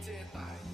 DJ 大。